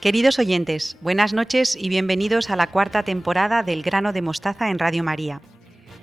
Queridos oyentes, buenas noches y bienvenidos a la cuarta temporada del Grano de Mostaza en Radio María.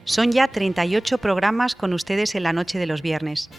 Son ya 38 programas con ustedes en la noche de los viernes.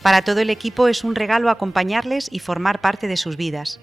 Para todo el equipo es un regalo acompañarles y formar parte de sus vidas.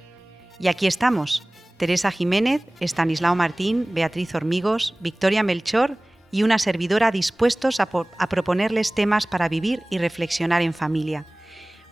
Y aquí estamos, Teresa Jiménez, Estanislao Martín, Beatriz Hormigos, Victoria Melchor y una servidora dispuestos a, a proponerles temas para vivir y reflexionar en familia.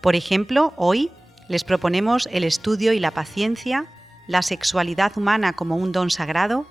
Por ejemplo, hoy les proponemos el estudio y la paciencia, la sexualidad humana como un don sagrado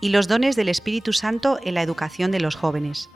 y los dones del Espíritu Santo en la educación de los jóvenes.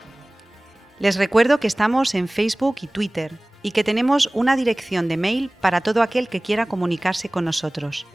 Les recuerdo que estamos en Facebook y Twitter y que tenemos una dirección de mail para todo aquel que quiera comunicarse con nosotros.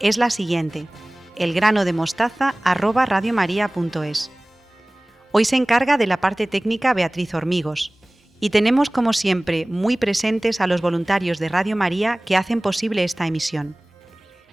Es la siguiente: elgranodemostaza@radiomaria.es. Hoy se encarga de la parte técnica Beatriz Hormigos y tenemos, como siempre, muy presentes a los voluntarios de Radio María que hacen posible esta emisión.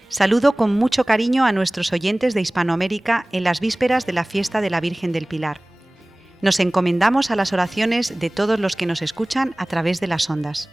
Saludo con mucho cariño a nuestros oyentes de Hispanoamérica en las vísperas de la fiesta de la Virgen del Pilar. Nos encomendamos a las oraciones de todos los que nos escuchan a través de las ondas.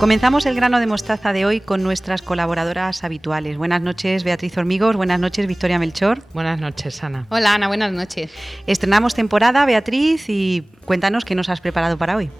Comenzamos el grano de mostaza de hoy con nuestras colaboradoras habituales. Buenas noches, Beatriz Hormigos. Buenas noches, Victoria Melchor. Buenas noches, Ana. Hola, Ana. Buenas noches. Estrenamos temporada, Beatriz, y cuéntanos qué nos has preparado para hoy.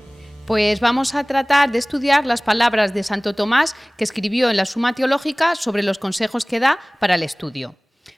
Pues vamos a tratar de estudiar las palabras de Santo Tomás que escribió en la Suma Teológica sobre los consejos que da para el estudio.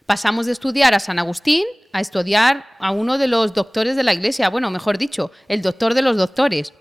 Pasamos de estudiar a San Agustín a estudiar a uno de los doctores de la Iglesia, bueno, mejor dicho, el doctor de los doctores,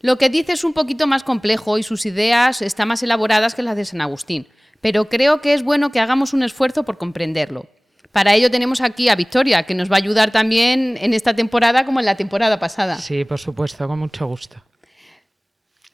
lo que dice es un poquito más complejo y sus ideas están más elaboradas que las de San Agustín, pero creo que es bueno que hagamos un esfuerzo por comprenderlo. Para ello tenemos aquí a Victoria, que nos va a ayudar también en esta temporada como en la temporada pasada. Sí, por supuesto, con mucho gusto.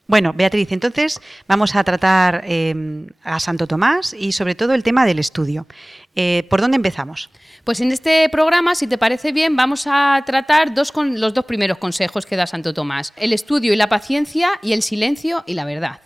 Bueno, Beatriz, entonces vamos a tratar eh, a Santo Tomás y sobre todo el tema del estudio. Eh, ¿Por dónde empezamos? Pues en este programa, si te parece bien, vamos a tratar dos con, los dos primeros consejos que da Santo Tomás, el estudio y la paciencia y el silencio y la verdad.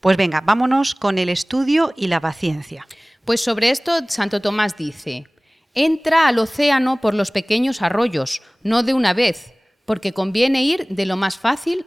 Pues venga, vámonos con el estudio y la paciencia. Pues sobre esto Santo Tomás dice, entra al océano por los pequeños arroyos, no de una vez, porque conviene ir de lo más fácil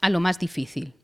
a lo más difícil.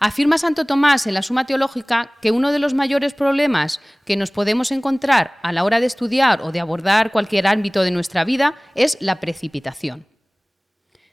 Afirma Santo Tomás en la Suma Teológica que uno de los mayores problemas que nos podemos encontrar a la hora de estudiar o de abordar cualquier ámbito de nuestra vida es la precipitación.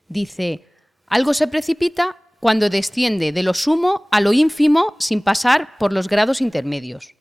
Dice, algo se precipita cuando desciende de lo sumo a lo ínfimo sin pasar por los grados intermedios.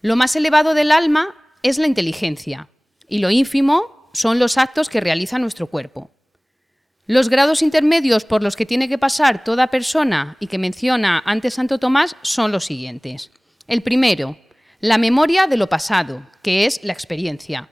Lo más elevado del alma es la inteligencia y lo ínfimo son los actos que realiza nuestro cuerpo. Los grados intermedios por los que tiene que pasar toda persona y que menciona antes Santo Tomás son los siguientes. El primero, la memoria de lo pasado, que es la experiencia.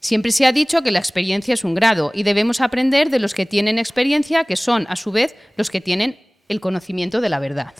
Siempre se ha dicho que la experiencia es un grado y debemos aprender de los que tienen experiencia, que son a su vez los que tienen el conocimiento de la verdad.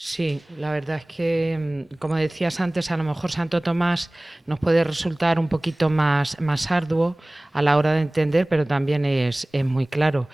Sí, la verdad es que, mm, como decías antes, a lo mejor Santo Tomás nos puede resultar un poquito más, más arduo a la hora de entender, pero también es, muy claro.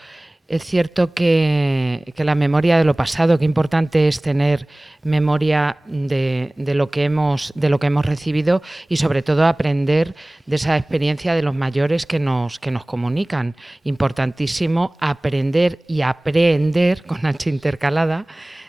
Es cierto que, la memoria de lo pasado, qué importante es tener memoria de, lo que hemos, de lo que hemos recibido y sobre todo aprender de esa experiencia de los mayores que nos, que nos comunican. Importantísimo aprender y aprender con H intercalada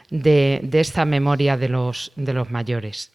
de, esta memoria de los, de los mayores.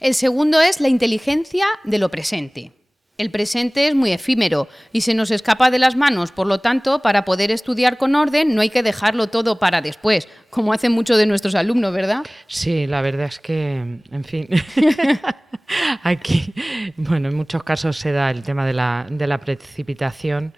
El segundo es la inteligencia de lo presente. El presente es muy efímero y se nos escapa de las manos, por lo tanto, para poder estudiar con orden no hay que dejarlo todo para después, como hacen muchos de nuestros alumnos, ¿verdad? Sí, la verdad es que, en fin, aquí, bueno, en muchos casos se da el tema de la, de la precipitación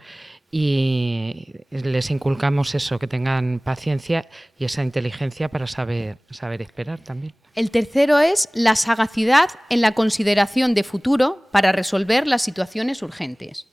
y les inculcamos eso, que tengan paciencia y esa inteligencia para saber, saber esperar también. El tercero es la sagacidad en la consideración de futuro para resolver las situaciones urgentes.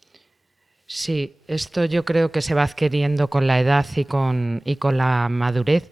Sí, esto yo creo que se va adquiriendo con la edad y con, y con la madurez,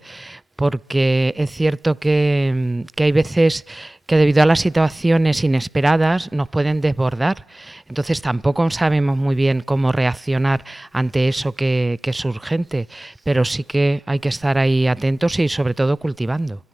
porque es cierto que, que hay veces que debido a las situaciones inesperadas nos pueden desbordar. Entonces tampoco sabemos muy bien cómo reaccionar ante eso que, que es urgente, pero sí que hay que estar ahí atentos y sobre todo cultivando.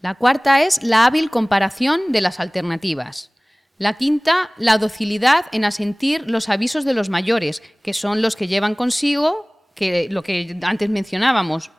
La cuarta es la hábil comparación de las alternativas. La quinta, la docilidad en asentir los avisos de los mayores, que son los que llevan consigo que lo que antes mencionábamos,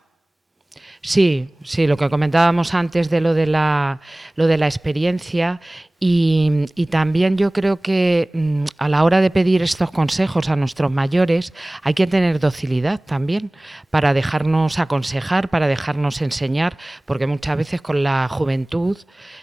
Sí, sí, lo que comentábamos antes de lo de la, lo de la experiencia y, también yo creo que mm, a la hora de pedir estos consejos a nuestros mayores hay que tener docilidad también para dejarnos aconsejar, para dejarnos enseñar, porque muchas veces con la juventud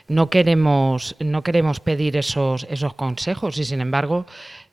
no queremos, no queremos pedir esos, esos consejos y sin embargo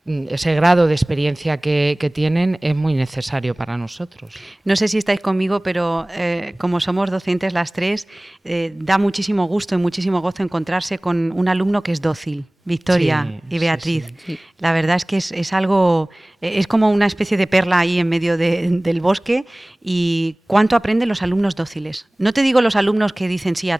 ese grado de experiencia que, tienen es muy necesario para nosotros. No sé si estáis conmigo, pero eh, como somos docentes las tres, eh, da muchísimo gusto y muchísimo gozo encontrarse con un alumno que es dócil. Victoria y Beatriz. La verdad es que es, algo, es como una especie de perla ahí en medio del bosque y cuánto aprenden los alumnos dóciles. No te digo los alumnos que dicen sí a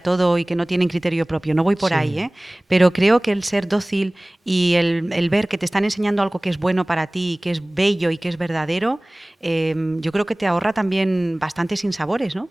todo y que no tienen criterio propio, no voy por ahí, ¿eh? pero creo que el ser dócil y el, ver que te están enseñando algo que es bueno para ti, que es bello y que es verdadero, eh, yo creo que te ahorra también bastantes sinsabores, ¿no?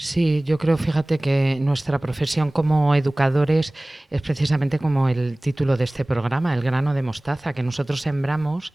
Sí, yo creo, fíjate que nuestra profesión como educadores es precisamente como el título de este programa, el grano de mostaza, que nosotros sembramos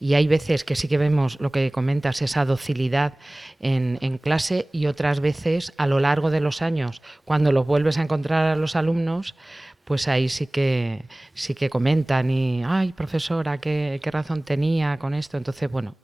y hay veces que sí que vemos lo que comentas, esa docilidad en, en clase y otras veces a lo largo de los años, cuando los vuelves a encontrar a los alumnos, pues ahí sí que sí que comentan y, ay, profesora, qué, qué razón tenía con esto. Entonces, bueno,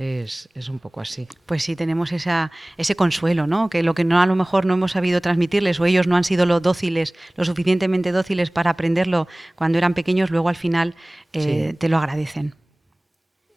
es, un poco así. Pues sí, tenemos esa, ese consuelo, ¿no? Que lo que no a lo mejor no hemos sabido transmitirles o ellos no han sido lo dóciles, lo suficientemente dóciles para aprenderlo cuando eran pequeños, luego al final eh, te lo agradecen.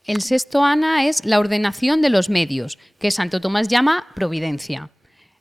El sexto, Ana, es la ordenación de los medios, que Santo Tomás llama providencia.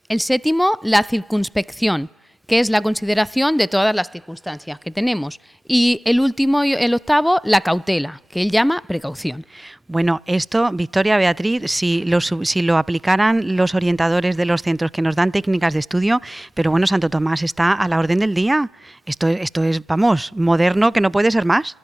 El séptimo, la circunspección, que es la consideración de todas las circunstancias que tenemos. Y el último, el octavo, la cautela, que él llama precaución. Bueno, esto, Victoria, Beatriz, si lo, si lo aplicaran los orientadores de los centros que nos dan técnicas de estudio, pero bueno, Santo Tomás está a la orden del día. Esto, esto es, vamos, moderno que no puede ser más.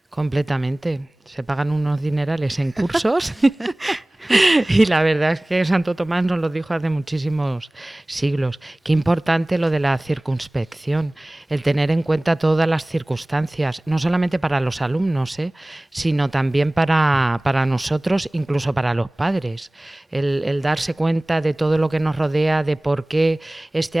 Completamente. Se pagan unos dinerales en cursos y la verdad es que Santo Tomás nos lo dijo hace muchísimos siglos. Qué importante lo de la circunspección, el tener en cuenta todas las circunstancias, no solamente para los alumnos, ¿eh? sino también para, para, nosotros, incluso para los padres. El, darse cuenta de todo lo que nos rodea, de por qué este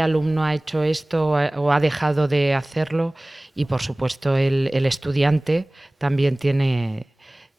alumno ha hecho esto o ha dejado de hacerlo. Y por supuesto el, el estudiante también tiene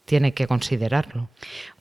tiene que considerarlo.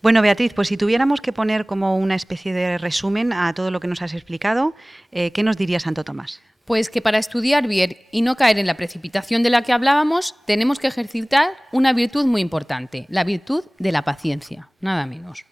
Bueno, Beatriz, pues si tuviéramos que poner como una especie de resumen a todo lo que nos has explicado, eh, ¿qué nos diría Santo Tomás? Pues que para estudiar bien y no caer en la precipitación de la que hablábamos, tenemos que ejercitar una virtud muy importante, la virtud de la paciencia, nada menos.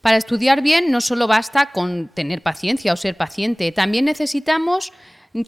Para estudiar bien no solo basta con tener paciencia o ser paciente, también necesitamos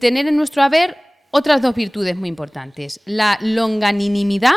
tener en nuestro haber otras dos virtudes muy importantes, la longanimidad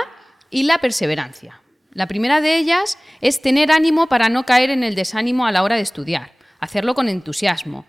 y la perseverancia. La primera de ellas es tener ánimo para no caer en el desánimo a la hora de estudiar, hacerlo con entusiasmo,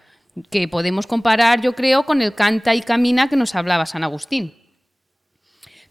que podemos comparar, yo creo, con el canta y camina que nos hablaba San Agustín.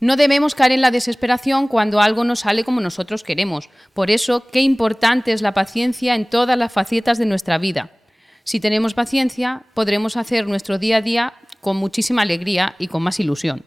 No debemos caer en la desesperación cuando algo no sale como nosotros queremos. Por eso, qué importante es la paciencia en todas las facetas de nuestra vida. Si tenemos paciencia, podremos hacer nuestro día a día con muchísima alegría y con más ilusión.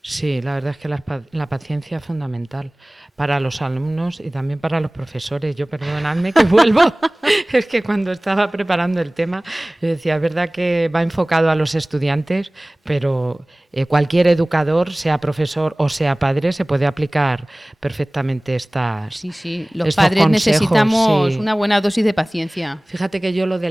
Sí, la verdad es que la, paciencia es fundamental para los alumnos y también para los profesores. Yo perdonadme que vuelvo, es que cuando estaba preparando el tema decía, es verdad que va enfocado a los estudiantes, pero eh, cualquier educador, sea profesor o sea padre, se puede aplicar perfectamente estas. Sí, sí, los padres necesitamos una buena dosis de paciencia. Fíjate que yo lo de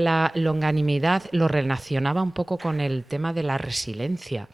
la longanimidad lo relacionaba un poco con el tema de la resiliencia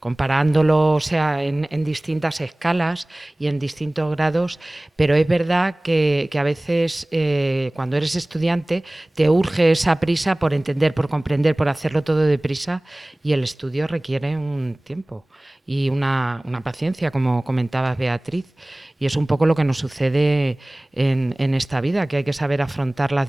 comparándolo o sea, en, distintas escalas y en distintos grados, pero es verdad que, a veces eh, cuando eres estudiante te urge esa prisa por entender, por comprender, por hacerlo todo deprisa y el estudio requiere un tiempo y una, una paciencia, como comentabas Beatriz. Y es un poco lo que nos sucede en, esta vida, que hay que saber afrontar las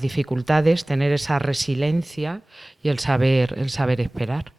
dificultades, tener esa resiliencia y el saber, el saber esperar.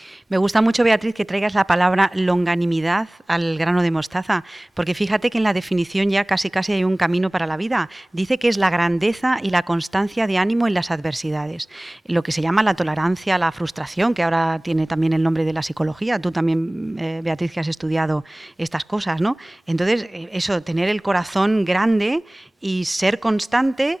Me gusta mucho, Beatriz, que traigas la palabra longanimidad al grano de mostaza, porque fíjate que en la definición ya casi casi hay un camino para la vida. Dice que es la grandeza y la constancia de ánimo en las adversidades, lo que se llama la tolerancia, la frustración, que ahora tiene también el nombre de la psicología. Tú también, eh, Beatriz, que has estudiado estas cosas, ¿no? Entonces, eh, eso, tener el corazón grande y ser constante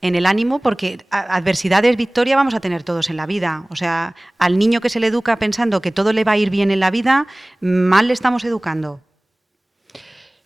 en el ánimo, porque adversidades, victoria vamos a tener todos en la vida. O sea, al niño que se le educa pensando que todo le va a ir bien en la vida, mal le estamos educando.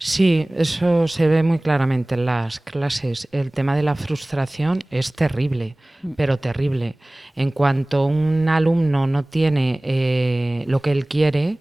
Sí, eso se ve muy claramente en las clases. El tema de la frustración es terrible, pero terrible. En cuanto un alumno no tiene eh, lo que él quiere,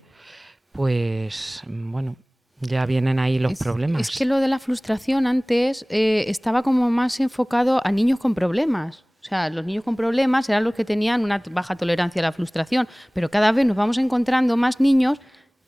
pues bueno, ya vienen ahí los problemas. Es que lo de la frustración antes eh, estaba como más enfocado a niños con problemas. O sea, los niños con problemas eran los que tenían una baja tolerancia a la frustración, pero cada vez nos vamos encontrando más niños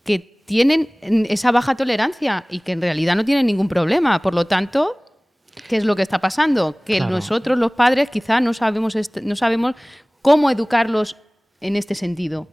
que tienen esa baja tolerancia y que en realidad no tienen ningún problema. Por lo tanto, ¿qué es lo que está pasando? Que nosotros, los padres, quizá no sabemos, no sabemos cómo educarlos en este sentido.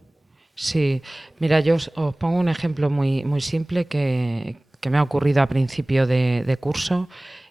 Sí, mira, yo os, pongo un ejemplo muy, muy simple que, me ha ocurrido a principio de, curso.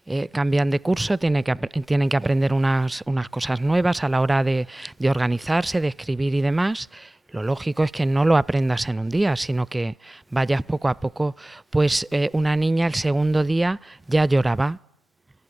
Eh, cambian de curso, tienen que, tienen que aprender unas, unas, cosas nuevas a la hora de, organizarse, de escribir y demás. Lo lógico es que no lo aprendas en un día, sino que vayas poco a poco. Pues eh, una niña el segundo día ya lloraba.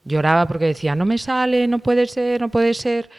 Lloraba porque decía, no me sale, no puede ser, no puede ser.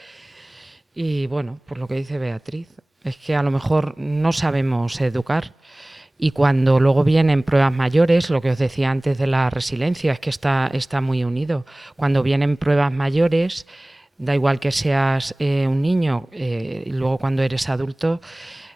Y bueno, por lo que dice Beatriz, es que a lo mejor no sabemos educar. Y cuando luego vienen pruebas mayores, lo que os decía antes de la resiliencia, es que está, está muy unido. Cuando vienen pruebas mayores, da igual que seas eh, un niño, eh, y luego cuando eres adulto,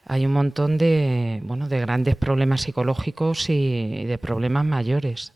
hay un montón de, bueno, de grandes problemas psicológicos y de problemas mayores.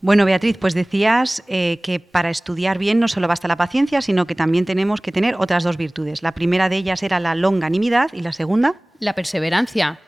Bueno, Beatriz, pues decías eh, que para estudiar bien no solo basta la paciencia, sino que también tenemos que tener otras dos virtudes. La primera de ellas era la longanimidad y la segunda. La perseverancia.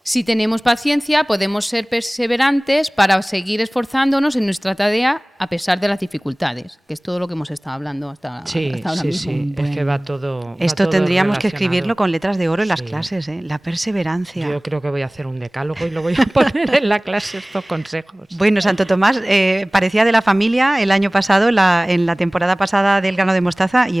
Si tenemos paciencia, podemos ser perseverantes para seguir esforzándonos en nuestra tarea a pesar de las dificultades, que es todo lo que hemos estado hablando hasta, sí, ahora sí, Sí, es que va todo. Esto tendríamos que escribirlo con letras de oro en las clases, ¿eh? la perseverancia. Yo creo que voy a hacer un decálogo y lo voy a poner en la clase estos consejos. Bueno, Santo Tomás eh, parecía de la familia el año pasado, en la temporada pasada del grano de mostaza, y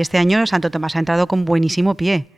este año Santo Tomás ha entrado con buenísimo pie.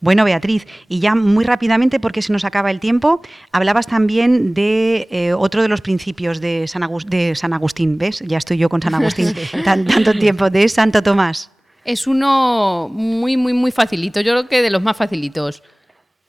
Bueno, Beatriz, y ya muy rápidamente, porque se nos acaba el tiempo, hablabas también de eh, otro de los principios de San, de San, Agustín, ¿ves? Ya estoy yo con San Agustín tanto tiempo, de Santo Tomás. Es uno muy, muy, muy facilito, yo creo que de los más facilitos.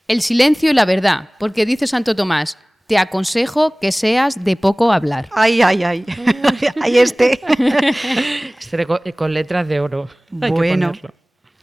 El silencio y la verdad, porque dice Santo Tomás, te aconsejo que seas de poco hablar. Ay, ay, ay. Ahí este. este con letras de oro. Bueno.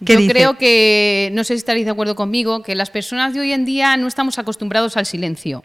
Yo creo que, no sé si estaréis de acuerdo conmigo, que las personas de hoy en día no estamos acostumbrados al silencio.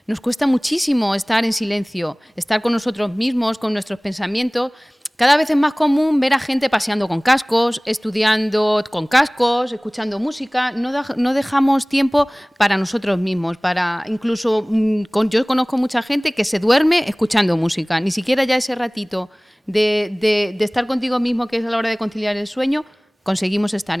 Nos cuesta muchísimo estar en silencio, estar con nosotros mismos, con nuestros pensamientos. Cada vez es más común ver a gente paseando con cascos, estudiando con cascos, escuchando música. No, no dejamos tiempo para nosotros mismos, para incluso mm, yo conozco mucha gente que se duerme escuchando música. Ni siquiera ya ese ratito de, de estar contigo mismo, que es a la hora de conciliar el sueño, conseguimos estar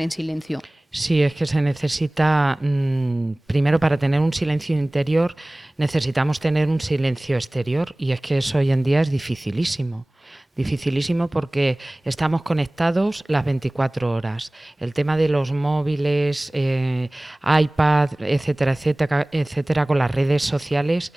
en silencio. Sí, es que se necesita, mm, primero para tener un silencio interior, necesitamos tener un silencio exterior y es que eso hoy en día es dificilísimo. Dificilísimo porque estamos conectados las 24 horas. El tema de los móviles, eh, iPad, etcétera, etcétera, etcétera, con las redes sociales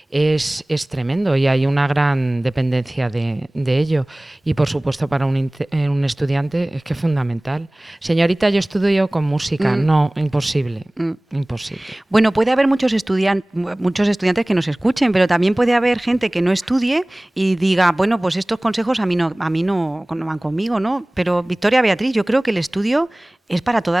es, es tremendo y hay una gran dependencia de, de ello. Y por supuesto para un, eh, un, estudiante es que es fundamental. Señorita, yo estudio con música. Mm. No, imposible. Mm. Imposible. Bueno, puede haber muchos, estudian muchos estudiantes que nos escuchen, pero también puede haber gente que no estudie y diga, bueno, pues estos consejos a mí no, a mí no, no van conmigo, ¿no? Pero Victoria Beatriz, yo creo que el estudio es para todas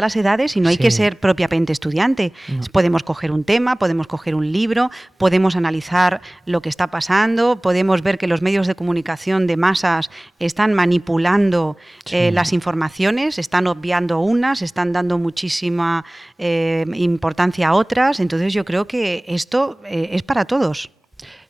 las edades y no hay que ser propiamente estudiante. Podemos coger un tema, podemos coger un libro, podemos analizar lo que está pasando, podemos ver que los medios de comunicación de masas están manipulando eh, las informaciones, están obviando unas, están dando muchísima eh, importancia a otras. Entonces yo creo que esto eh, es para todos.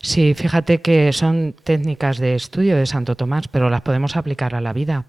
Sí, fíjate que son técnicas de estudio de Santo Tomás, pero las podemos aplicar a la vida.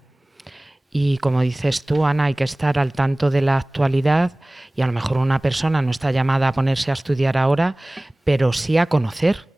Y como dices tú, Ana, hay que estar al tanto de la actualidad y a lo mejor una persona no está llamada a ponerse a estudiar ahora, pero sí a conocer.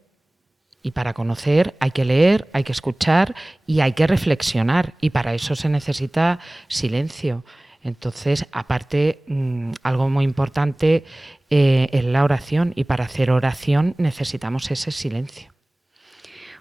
Y para conocer hay que leer, hay que escuchar y hay que reflexionar. Y para eso se necesita silencio. Entonces, aparte, mm, algo muy importante eh, es la oración. Y para hacer oración necesitamos ese silencio.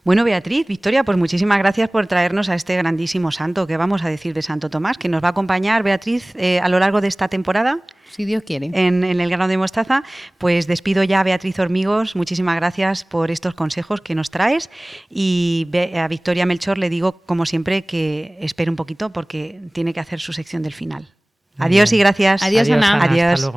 Bueno, Beatriz, Victoria, pues muchísimas gracias por traernos a este grandísimo santo que vamos a decir de Santo Tomás, que nos va a acompañar, Beatriz, eh, a lo largo de esta temporada. Si Dios quiere. En, el grano de mostaza. Pues despido ya a Beatriz Hormigos. Muchísimas gracias por estos consejos que nos traes. Y a Victoria Melchor le digo, como siempre, que espere un poquito porque tiene que hacer su sección del final. Adiós y gracias. Adiós, Ana. Adiós.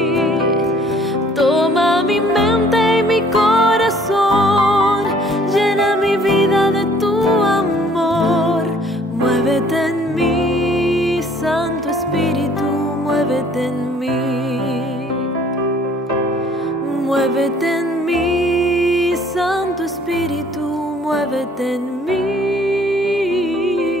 muévete en mí, Santo Espíritu, muévete en mí,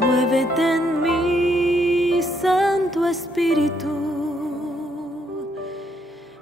muévete en mí, Santo Espíritu,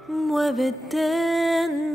muévete en mí.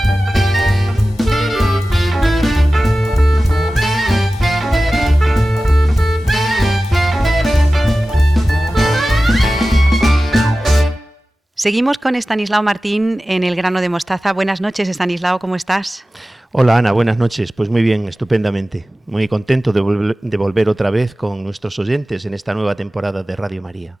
Seguimos con Estanislao Martín en el grano de mostaza. Buenas noches, Estanislao, ¿cómo estás? Hola Ana, buenas noches. Pues muy bien, estupendamente. Muy contento de, volver otra vez con nuestros oyentes en esta nueva temporada de Radio María.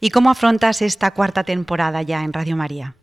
¿Y cómo afrontas esta cuarta temporada ya en Radio María?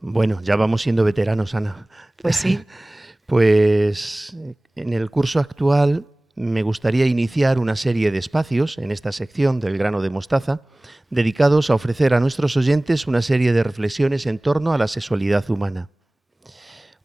Bueno, ya vamos siendo veteranos, Ana. Pues sí. pues en el curso actual me gustaría iniciar una serie de espacios en esta sección del grano de mostaza dedicados a ofrecer a nuestros oyentes una serie de reflexiones en torno a la sexualidad humana.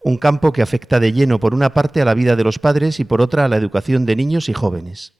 Un campo que afecta de lleno por una parte a la vida de los padres y por otra a la educación de niños y jóvenes.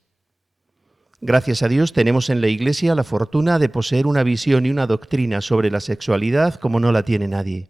Gracias a Dios tenemos en la Iglesia la fortuna de poseer una visión y una doctrina sobre la sexualidad como no la tiene nadie,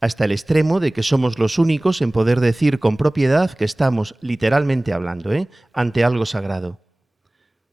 hasta el extremo de que somos los únicos en poder decir con propiedad que estamos, literalmente hablando, ¿eh? ante algo sagrado.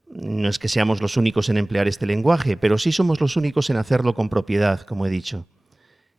No es que seamos los únicos en emplear este lenguaje, pero sí somos los únicos en hacerlo con propiedad, como he dicho.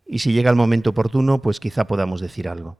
Y si llega el momento oportuno, pues quizá podamos decir algo.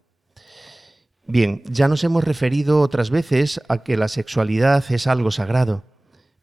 Bien, ya nos hemos referido otras veces a que la sexualidad es algo sagrado,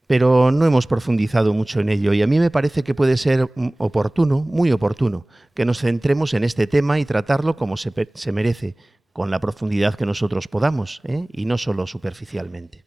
pero no hemos profundizado mucho en ello y a mí me parece que puede ser oportuno, muy oportuno, que nos centremos en este tema y tratarlo como se, merece, con la profundidad que nosotros podamos ¿eh? y no solo superficialmente.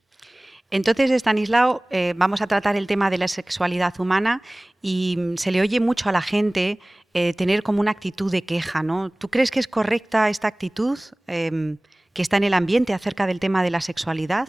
Entonces, Stanislao, eh, vamos a tratar el tema de la sexualidad humana y mm, se le oye mucho a la gente eh, tener como una actitud de queja, ¿no? ¿Tú crees que es correcta esta actitud em, que está en el ambiente acerca del tema de la sexualidad?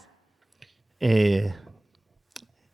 Eh,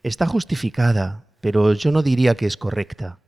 está justificada, pero yo no diría que es correcta.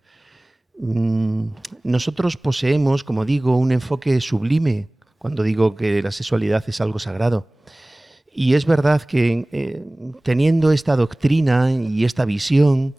Mm, nosotros poseemos, como digo, un enfoque sublime cuando digo que la sexualidad es algo sagrado. Y es verdad que eh, teniendo esta doctrina y esta visión,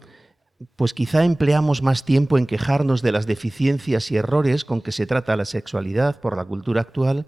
pues quizá empleamos más tiempo en quejarnos de las deficiencias y errores con que se trata la sexualidad por la cultura actual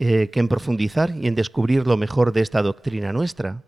eh, que en profundizar y en descubrir lo mejor de esta doctrina nuestra.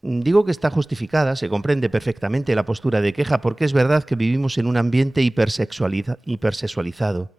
Digo que está justificada, se comprende perfectamente la postura de queja, porque es verdad que vivimos en un ambiente hipersexualizado.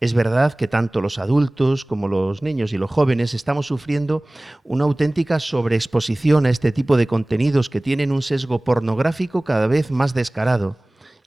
Es verdad que tanto los adultos como los niños y los jóvenes estamos sufriendo una auténtica sobreexposición a este tipo de contenidos que tienen un sesgo pornográfico cada vez más descarado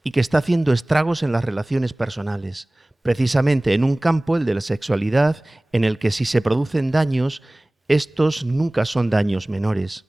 y que está haciendo estragos en las relaciones personales, precisamente en un campo, el de la sexualidad, en el que si se producen daños, estos nunca son daños menores.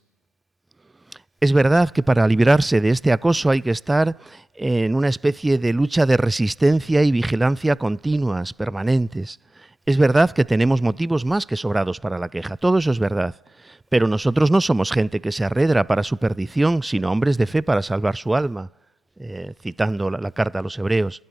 Es verdad que para librarse de este acoso hay que estar en una especie de lucha de resistencia y vigilancia continuas, permanentes. Es verdad que tenemos motivos más que sobrados para la queja, todo eso es verdad. Pero nosotros no somos gente que se arredra para su perdición, sino hombres de fe para salvar su alma, eh, citando la carta a los hebreos.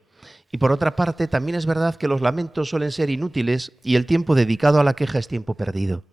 Y por otra parte, también es verdad que los lamentos suelen ser inútiles y el tiempo dedicado a la queja es tiempo perdido.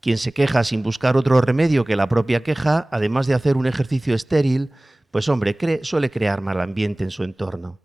Quien se queja sin buscar otro remedio que la propia queja, además de hacer un ejercicio estéril, pues hombre, suele crear mal ambiente en su entorno.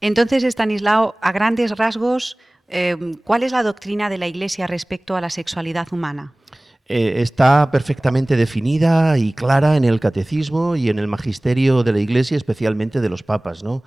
Entonces, Estanislao, a grandes rasgos, eh, ¿cuál es la doctrina de la Iglesia respecto a la sexualidad humana? Eh, está perfectamente definida y clara en el catecismo y en el magisterio de la Iglesia, especialmente de los papas. ¿no?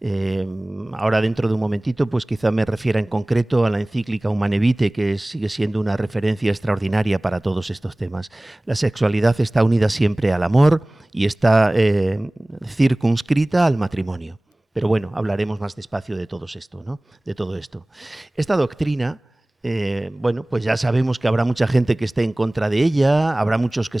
Eh, ahora dentro de un momentito, pues quizá me refiera en concreto a la encíclica Humane Vitae, que sigue siendo una referencia extraordinaria para todos estos temas. La sexualidad está unida siempre al amor y está eh, circunscrita al matrimonio. Pero bueno, hablaremos más despacio de todo esto, ¿no? De todo esto. Esta doctrina, eh, bueno, pues ya sabemos que habrá mucha gente que esté en contra de ella, habrá muchos que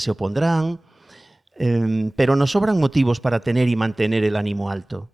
se opondrán, pero nos sobran motivos para tener y mantener el ánimo alto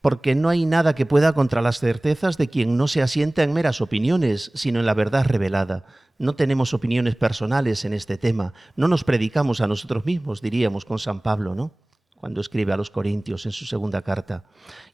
porque no hay nada que pueda contra las certezas de quien no se asienta en meras opiniones, sino en la verdad revelada. No tenemos opiniones personales en este tema, no nos predicamos a nosotros mismos, diríamos con San Pablo, ¿no? Cuando escribe a los Corintios en su segunda carta.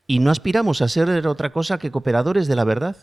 Y no aspiramos a ser otra cosa que cooperadores de la verdad,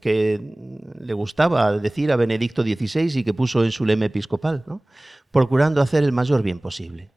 que le gustaba decir a Benedicto XVI y que puso en su lema episcopal, ¿no? procurando hacer el mayor bien posible.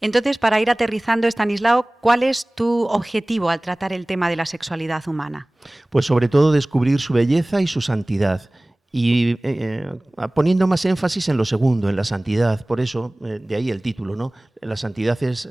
Entonces, para ir aterrizando, Estanislao, ¿cuál es tu objetivo al tratar el tema de la sexualidad humana? Pues sobre todo descubrir su belleza y su santidad y eh, eh, poniendo más énfasis en lo segundo, en la santidad, por eso eh, de ahí el título, ¿no? La santidad es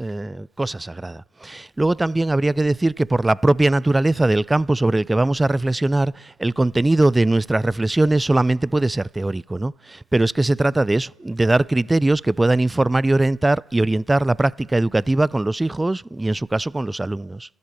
cosa sagrada. Luego también habría que decir que por la propia naturaleza del campo sobre el que vamos a reflexionar, el contenido de nuestras reflexiones solamente puede ser teórico, ¿no? Pero es que se trata de eso, de dar criterios que puedan informar y orientar y orientar la práctica educativa con los hijos y en su caso con los alumnos.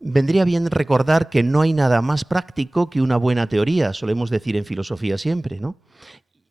Vendría bien recordar que no hay nada más práctico que una buena teoría, solemos decir en filosofía siempre, ¿no?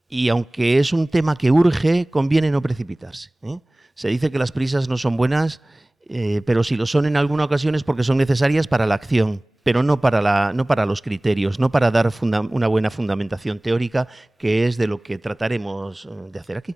Y aunque es un tema que urge, conviene no precipitarse. ¿eh? Se dice que las prisas no son buenas, eh, pero si lo son en alguna ocasión es porque son necesarias para la acción, pero no para, la, no para los criterios, no para dar una buena fundamentación teórica, que es de lo que trataremos eh, de hacer aquí.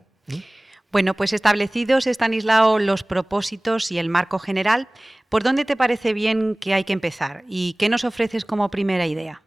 Bueno, pues establecidos, Estanislao, los propósitos y el marco general, ¿por dónde te parece bien que hay que empezar? ¿Y qué nos ofreces como primera idea?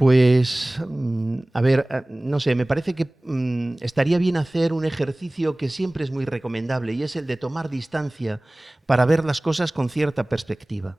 Pues, mm, a ver, eh, no sé, me parece que mm, estaría bien hacer un ejercicio que siempre es muy recomendable y es el de tomar distancia para ver las cosas con cierta perspectiva.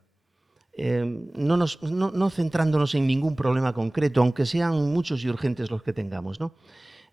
Eh, no, no, centrándonos en ningún problema concreto, aunque sean muchos y urgentes los que tengamos. ¿no?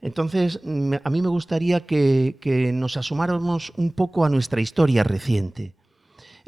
Entonces, mm, a mí me gustaría que nos asomáramos un poco a nuestra historia reciente.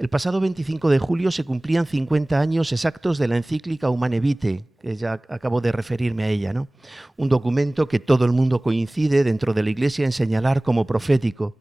El pasado 25 de julio se cumplían 50 años exactos de la encíclica Humane Vitae, que ya acabo de referirme a ella, ¿no? Un documento que todo el mundo coincide dentro de la Iglesia en señalar como profético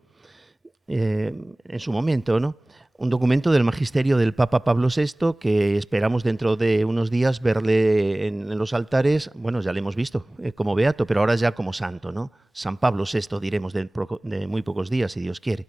eh, en su momento, ¿no? Un documento del magisterio del Papa Pablo VI que esperamos dentro de unos días verle en, los altares, bueno, ya le hemos visto eh, como beato, pero ahora ya como santo, ¿no? San Pablo VI diremos de, de muy pocos días, si Dios quiere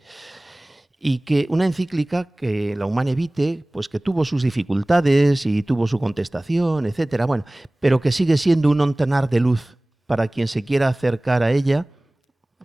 y que una encíclica que la Humane Vitae, pues que tuvo sus dificultades y tuvo su contestación, etcétera, bueno, pero que sigue siendo un ontanar de luz para quien se quiera acercar a ella,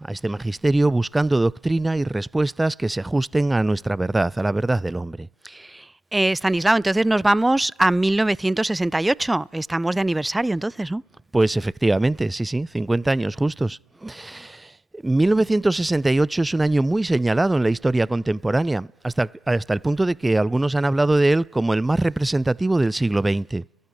a este magisterio, buscando doctrina y respuestas que se ajusten a nuestra verdad, a la verdad del hombre. Eh, Stanislao, entonces nos vamos a 1968. Estamos de aniversario entonces, ¿no? Pues efectivamente, sí, sí, 50 años justos. 1968 es un año muy señalado en la historia contemporánea, hasta, hasta, el punto de que algunos han hablado de él como el más representativo del siglo XX.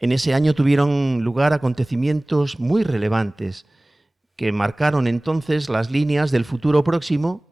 En ese año tuvieron lugar acontecimientos muy relevantes que marcaron entonces las líneas del futuro próximo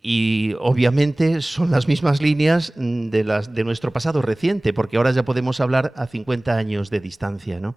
y obviamente son las mismas líneas de, las, de nuestro pasado reciente, porque ahora ya podemos hablar a 50 años de distancia, ¿no?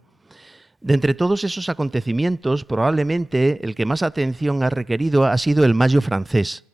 De entre todos esos acontecimientos, probablemente el que más atención ha requerido ha sido el Mayo francés,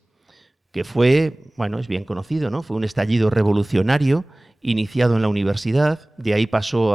que fue, bueno, es bien conocido, ¿no? Fue un estallido revolucionario iniciado en la universidad, de ahí pasó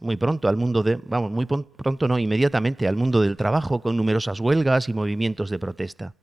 muy pronto al mundo de, vamos, muy pronto no, inmediatamente al mundo del trabajo con numerosas huelgas y movimientos de protesta.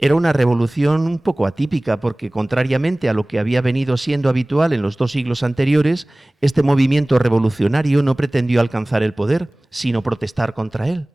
Era una revolución un poco atípica porque, contrariamente a lo que había venido siendo habitual en los dos siglos anteriores, este movimiento revolucionario no pretendió alcanzar el poder, sino protestar contra él.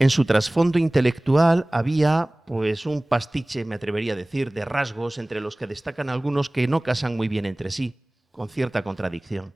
En su trasfondo intelectual había pues un pastiche, me atrevería a decir, de rasgos entre los que destacan algunos que no casan muy bien entre sí, con cierta contradicción.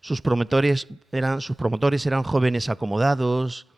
Sus promotores eran, sus promotores eran jóvenes acomodados,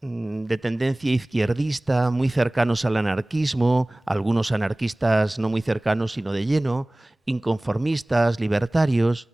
de tendencia izquierdista, muy cercanos al anarquismo, algunos anarquistas no muy cercanos sino de lleno, inconformistas, libertarios.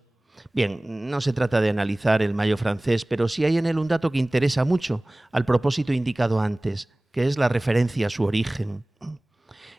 Bien, no se trata de analizar el mayo francés, pero sí hay en él un dato que interesa mucho al propósito indicado antes, que es la referencia a su origen.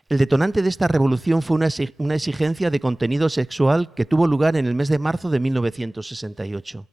El detonante de esta revolución fue una exigencia de contenido sexual que tuvo lugar en el mes de marzo de 1968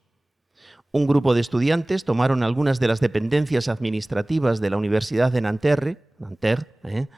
un grupo de estudiantes tomaron algunas de las dependencias administrativas de la Universidad de Nanterre, Nanterre ¿eh?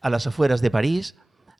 a las afueras de París,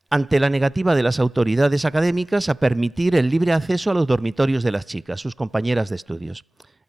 ante la negativa de las autoridades académicas a permitir el libre acceso a los dormitorios de las chicas, sus compañeras de estudios.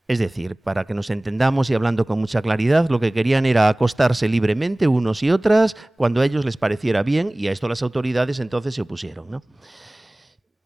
Es decir, para que nos entendamos y hablando con mucha claridad, lo que querían era acostarse libremente unos y otras cuando a ellos les pareciera bien y a esto las autoridades entonces se opusieron. ¿no?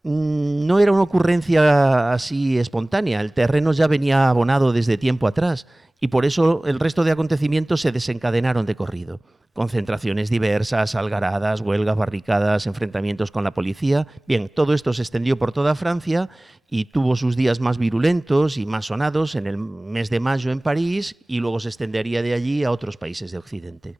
Mm, no era una ocurrencia así espontánea, el terreno ya venía abonado desde tiempo atrás y por eso el resto de acontecimientos se desencadenaron de corrido. Concentraciones diversas, algaradas, huelgas, barricadas, enfrentamientos con la policía. Bien, todo esto se extendió por toda Francia y tuvo sus días más virulentos y más sonados en el mes de mayo en París y luego se extendería de allí a otros países de Occidente.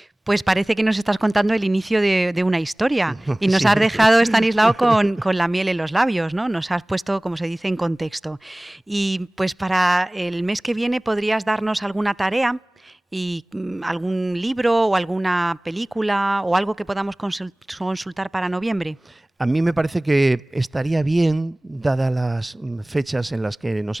Pues parece que nos estás contando el inicio de, una historia y nos has dejado, Stanislao, con, con, la miel en los labios, ¿no? Nos has puesto, como se dice, en contexto. Y pues para el mes que viene podrías darnos alguna tarea y mm, algún libro o alguna película o algo que podamos consultar para noviembre. A mí me parece que estaría bien, dadas las fechas en las que nos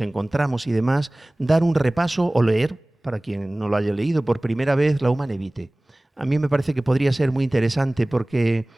encontramos y demás, dar un repaso o leer, para quien no lo haya leído por primera vez, La Humane Vitae a mí me parece que podría ser muy interesante porque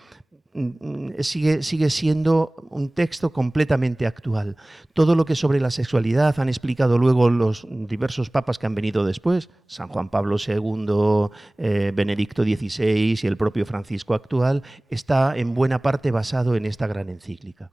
sigue, sigue siendo un texto completamente actual. Todo lo que sobre la sexualidad han explicado luego los diversos papas que han venido después, San Juan Pablo II, eh, Benedicto XVI y el propio Francisco actual, está en buena parte basado en esta gran encíclica.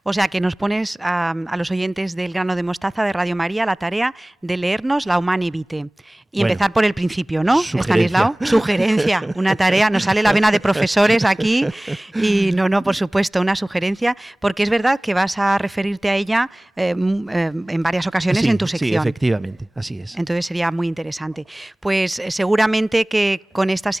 O sea que nos pones a, los oyentes del grano de mostaza de Radio María la tarea de leernos la Humani Vitae y empezar por el principio, ¿no? Sugerencia. Sugerencia, una tarea, nos sale la vena de profesores aquí Y no, no, por supuesto, una sugerencia, porque es verdad que vas a referirte a ella eh, eh, en varias ocasiones en tu sección. Sí, efectivamente, así es. Entonces sería muy interesante. Pues eh, seguramente que con estas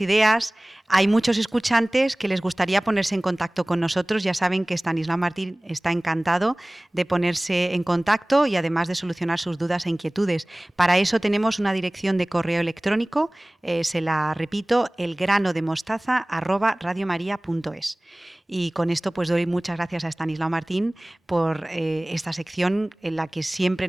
ideas hay muchos escuchantes que les gustaría ponerse en contacto con nosotros. Ya saben que Stanislao Martín está encantado de ponerse en contacto y además de solucionar sus dudas e inquietudes. Para eso tenemos una dirección de correo electrónico, eh, se la repito, elgranodemostaza@radiomaria.es. Y con esto pues doy muchas gracias a Stanislao Martín por eh, esta sección en la que siempre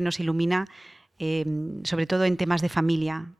nos ilumina, eh, sobre todo en temas de familia,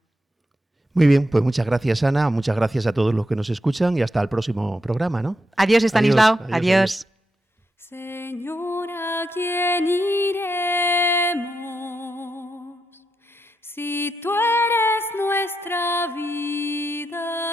muy bien, pues muchas gracias Ana, muchas gracias a todos los que nos escuchan y hasta el próximo programa, ¿no? Adiós Estanislao, adiós. adiós. Señora, ¿quién iremos? Si tú eres nuestra vida.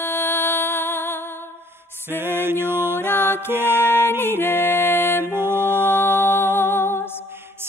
Señora, ¿quién iremos?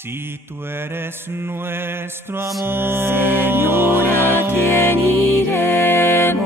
Si tú eres nuestro amor. Señora, ¿quién iremos?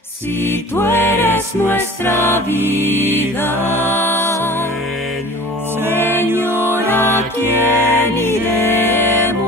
Si tú eres nuestra vida, Señor, Señor, ¿a quién iremos?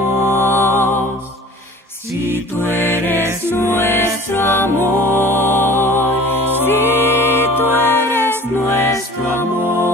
Si tú eres nuestro amor, si tú eres nuestro amor.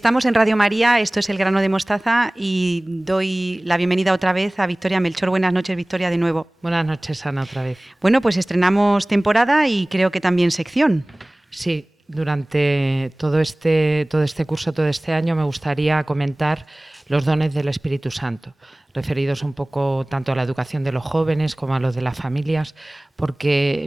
Estamos en Radio María, esto es El Grano de Mostaza y doy la bienvenida otra vez a Victoria Melchor. Buenas noches, Victoria, de nuevo. Buenas noches, Ana, otra vez. Bueno, pues estrenamos temporada y creo que también sección. Sí, durante todo este, todo este curso, todo este año, me gustaría comentar los dones del Espíritu Santo, referidos un poco tanto a la educación de los jóvenes como a los de las familias, porque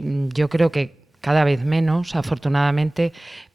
mm, yo creo que cada vez menos, afortunadamente,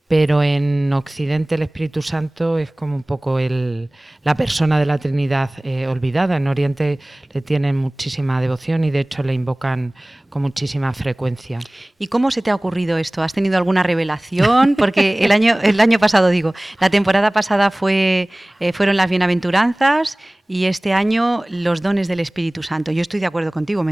pero en Occidente el Espíritu Santo es como un poco el, la persona de la Trinidad eh, olvidada. En Oriente le tienen muchísima devoción y de hecho le invocan con muchísima frecuencia. ¿Y cómo se te ha ocurrido esto? ¿Has tenido alguna revelación? Porque el año, el año pasado, digo, la temporada pasada fue, eh, fueron las bienaventuranzas y este año los dones del Espíritu Santo. Yo estoy de acuerdo contigo, me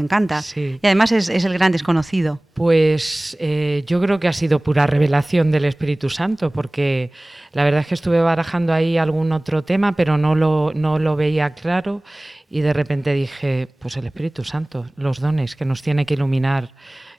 encanta. Sí. Y además es, es el gran desconocido. Pues eh, yo creo que ha sido pura revelación del Espíritu Santo, porque la verdad es que estuve barajando ahí algún otro tema, pero no lo, no lo veía claro y de repente dije, pues el Espíritu Santo, los dones que nos tiene que iluminar,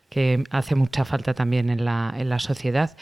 que hace mucha falta también en la, en la sociedad.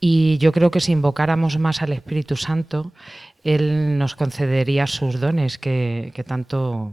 Y yo creo que si invocáramos más al Espíritu Santo, Él nos concedería sus dones que, que tanto,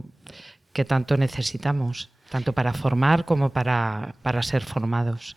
que tanto necesitamos, tanto para formar como para, para ser formados.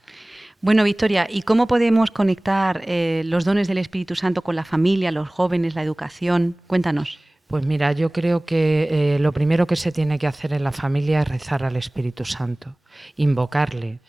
Bueno, Victoria, ¿y cómo podemos conectar eh, los dones del Espíritu Santo con la familia, los jóvenes, la educación? Cuéntanos. Pues mira, yo creo que eh, lo primero que se tiene que hacer en la familia es rezar al Espíritu Santo, invocarle,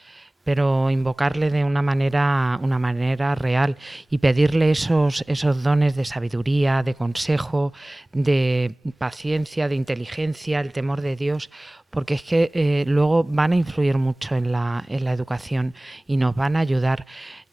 pero invocarle de una manera, una manera real y pedirle esos, esos dones de sabiduría, de consejo, de paciencia, de inteligencia, el temor de Dios, porque es que eh, luego van a influir mucho en la, en la educación y nos van a ayudar.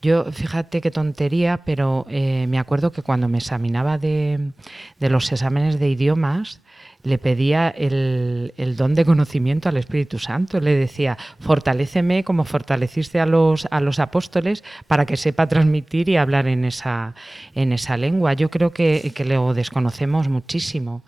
Yo, fíjate qué tontería, pero eh, me acuerdo que cuando me examinaba de, los exámenes de idiomas, le pedía el, don de conocimiento al Espíritu Santo. Le decía, fortaléceme como fortaleciste a los, a los apóstoles para que sepa transmitir y hablar en esa, en esa lengua. Yo creo que, que lo desconocemos muchísimo.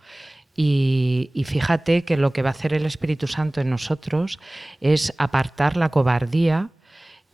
Y, fíjate que lo que va a hacer el Espíritu Santo en nosotros es apartar la cobardía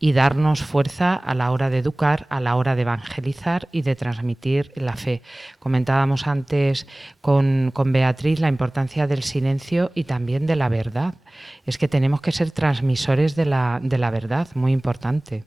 y darnos fuerza a la hora de educar, a la hora de evangelizar y de transmitir la fe. Comentábamos antes con, con, Beatriz la importancia del silencio y también de la verdad. Es que tenemos que ser transmisores de la, de la verdad, muy importante.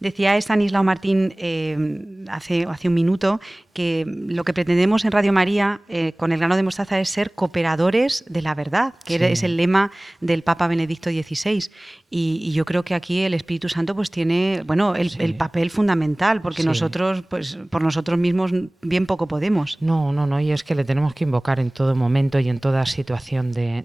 Decía Estanislao Martín eh, hace, hace, un minuto que lo que pretendemos en Radio María eh, con el grano de mostaza es ser cooperadores de la verdad, que sí. es el lema del Papa Benedicto XVI. Y, y, yo creo que aquí el Espíritu Santo pues tiene bueno el, sí. el papel fundamental, porque sí. nosotros, pues por nosotros mismos, bien poco podemos. No, no, no, y es que le tenemos que invocar en todo momento y en toda situación de,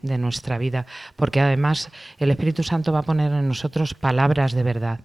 de nuestra vida, porque además el Espíritu Santo va a poner en nosotros palabras de verdad.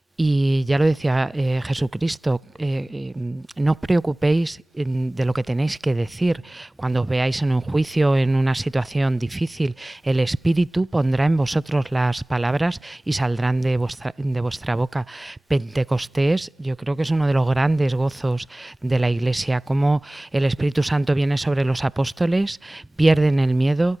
Y ya lo decía eh, Jesucristo, eh, eh, no os preocupéis de lo que tenéis que decir. Cuando os veáis en un juicio, en una situación difícil, el Espíritu pondrá en vosotros las palabras y saldrán de vuestra, de vuestra boca. Pentecostés, yo creo que es uno de los grandes gozos de la Iglesia, cómo el Espíritu Santo viene sobre los apóstoles, pierden el miedo,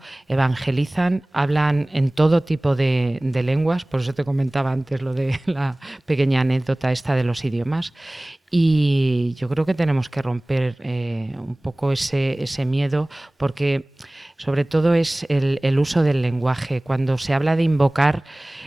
evangelizan, hablan en todo tipo de, de lenguas, por eso te comentaba antes lo de la pequeña anécdota esta de los idiomas. Y yo creo que tenemos que romper eh, un poco ese, miedo porque sobre todo es el, uso del lenguaje. Cuando se habla de invocar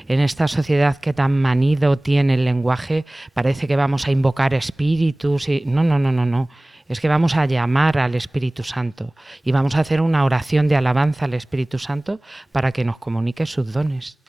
en esta sociedad que tan manido tiene el lenguaje, parece que vamos a invocar espíritus no, no, no, no, no. Es que vamos a llamar al Espíritu Santo y vamos a hacer una oración de alabanza al Espíritu Santo para que nos comunique sus dones.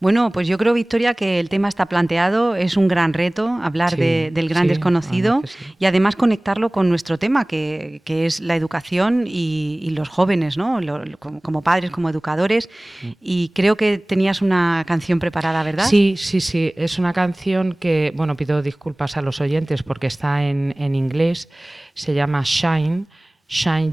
Bueno, pues yo creo, Victoria, que el tema está planteado, es un gran reto hablar sí, de, del gran sí, desconocido sí. y además conectarlo con nuestro tema, que, que es la educación y, y los jóvenes, ¿no? Lo, lo, como padres, como educadores. Mm. Y creo que tenías una canción preparada, ¿verdad? Sí, sí, sí. Es una canción que, bueno, pido disculpas a los oyentes porque está en, en inglés, se llama Shine. Shine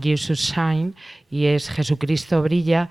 Jesus Shine y es Jesucristo brilla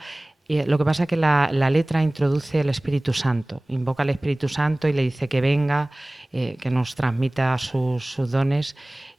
y lo que pasa es que la, la, letra introduce el Espíritu Santo, invoca al Espíritu Santo y le dice que venga, eh, que nos transmita sus, sus, dones.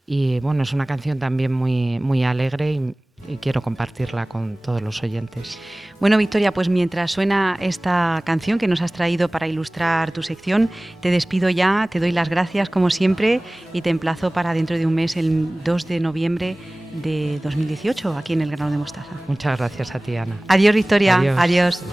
Y bueno, es una canción también muy, muy alegre y, y quiero compartirla con todos los oyentes. Bueno, Victoria, pues mientras suena esta canción que nos has traído para ilustrar tu sección, te despido ya, te doy las gracias como siempre y te emplazo para dentro de un mes, el 2 de noviembre de 2018, aquí en el Grano de Mostaza. Muchas gracias a ti, Ana. Adiós, Victoria. Adiós. Adiós.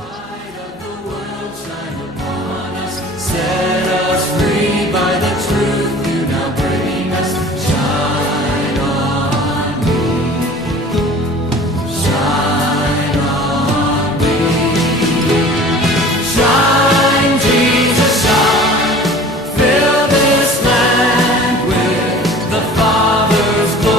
Set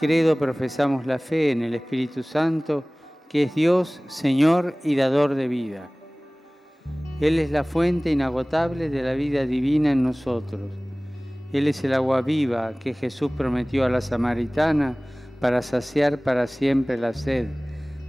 credo profesamos la fe en el Espíritu Santo, que es Dios, Señor y dador de vida. Él es la fuente inagotable de la vida divina en nosotros. Él es el agua viva que Jesús prometió a la samaritana para saciar para siempre la sed,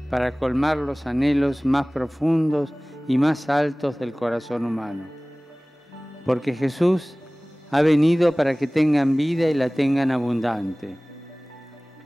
para colmar los anhelos más profundos y más altos del corazón humano. Porque Jesús ha venido para que tengan vida y la tengan abundante.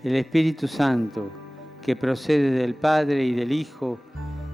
El Espíritu Santo, que procede del Padre y del Hijo,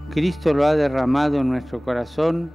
Cristo lo ha derramado en nuestro corazón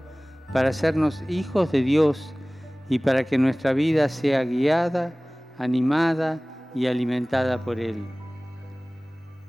para hacernos hijos de Dios y para que nuestra vida sea guiada, animada y alimentada por Él.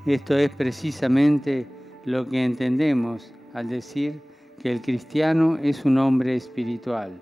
Esto es precisamente lo que entendemos al decir que el cristiano es un hombre espiritual,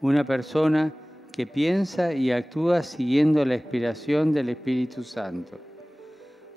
una persona que piensa y actúa siguiendo la inspiración del Espíritu Santo.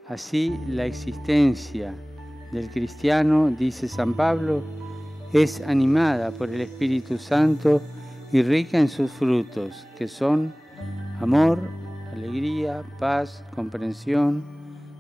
Así, la existencia del cristiano, dice San Pablo, es animada por el Espíritu Santo y rica en sus frutos, que son amor, alegría, paz, comprensión,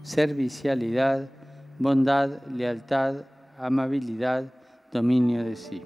servicialidad, bondad, lealtad, amabilidad, dominio de sí.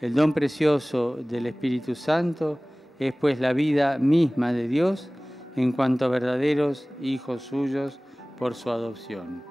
El don precioso del Espíritu Santo es pues la vida misma de Dios en cuanto a verdaderos hijos suyos por su adopción.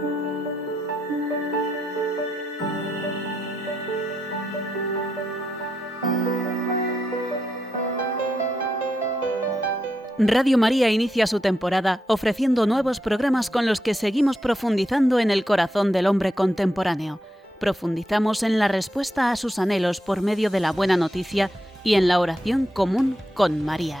Radio María inicia su temporada ofreciendo nuevos programas con los que seguimos profundizando en el corazón del hombre contemporáneo. Profundizamos en la respuesta a sus anhelos por medio de la buena noticia y en la oración común con María.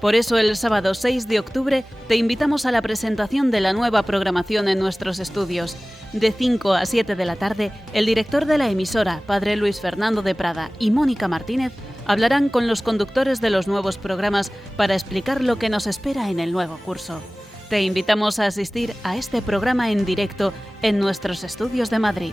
Por eso el sábado 6 de octubre te invitamos a la presentación de la nueva programación en nuestros estudios. De 5 a 7 de la tarde, el director de la emisora, Padre Luis Fernando de Prada y Mónica Martínez, hablarán con los conductores de los nuevos programas para explicar lo que nos espera en el nuevo curso. Te invitamos a asistir a este programa en directo en nuestros estudios de Madrid.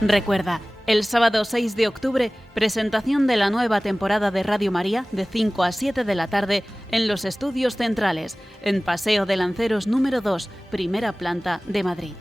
Recuerda, el sábado 6 de octubre, presentación de la nueva temporada de Radio María de 5 a 7 de la tarde en los estudios centrales, en Paseo de Lanceros número 2, primera planta de Madrid.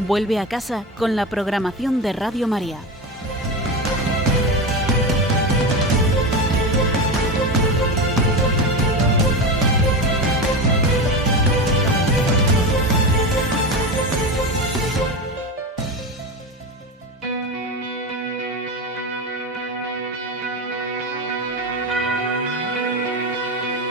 Vuelve a casa con la programación de Radio María.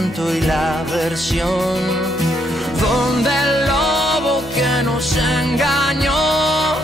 Y la versión donde el lobo que nos engañó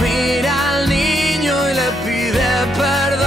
mira al niño y le pide perdón.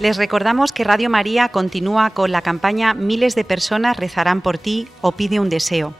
Les recordamos que Radio María continúa con la campaña Miles de personas rezarán por ti o pide un deseo.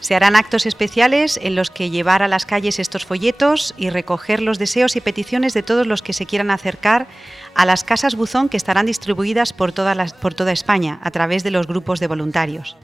Se harán actos especiales en los que llevar a las calles estos folletos y recoger los deseos y peticiones de todos los que se quieran acercar a las casas buzón que estarán distribuidas por toda, por toda España a través de los grupos de voluntarios.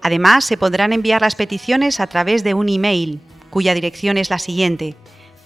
Además, se podrán enviar las peticiones a través de un email, cuya dirección es la siguiente: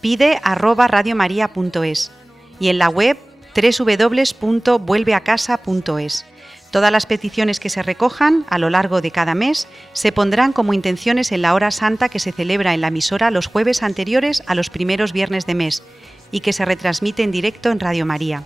pide arroba radiomaria.es y en la web www.vuelveacasa.es. Todas las peticiones que se recojan a lo largo de cada mes se pondrán como intenciones en la hora santa que se celebra en la emisora los jueves anteriores a los primeros viernes de mes y que se retransmite en directo en Radio María.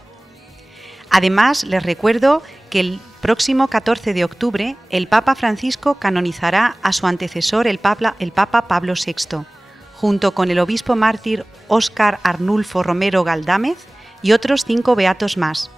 Además, les recuerdo que el próximo 14 de octubre el Papa Francisco canonizará a su antecesor, el Papa, el Papa Pablo VI. junto con el obispo mártir Óscar Arnulfo Romero Galdámez y otros cinco beatos más.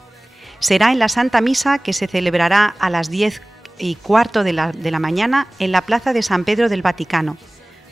Será en la Santa Misa que se celebrará a las 10 y cuarto de la, de la mañana en la Plaza de San Pedro del Vaticano.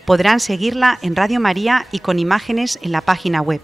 Podrán seguirla en Radio María y con imágenes en la página web.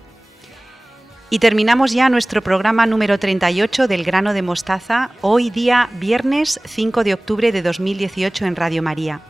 Y terminamos ya nuestro programa número 38 del grano de mostaza, hoy día viernes 5 de octubre de 2018 en Radio María.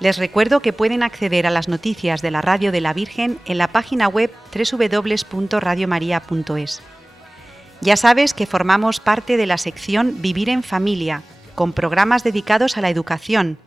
Les recuerdo que pueden acceder a las noticias de la Radio de la Virgen en la página web www.radiomaria.es. Ya sabes que formamos parte de la sección Vivir en Familia, con programas dedicados a la educación,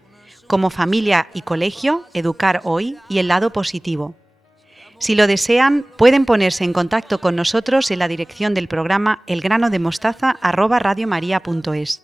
como familia y colegio, Educar Hoy y el lado positivo. Si lo desean, pueden ponerse en contacto con nosotros en la dirección del programa elgranodemostaza@radiomaria.es.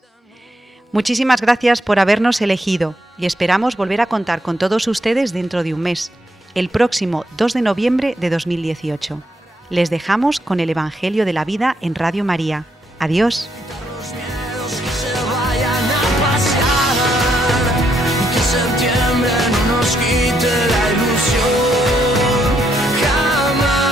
Muchísimas gracias por habernos elegido y esperamos volver a contar con todos ustedes dentro de un mes, el próximo 2 de noviembre de 2018. Les dejamos con el Evangelio de la Vida en Radio María. Adiós.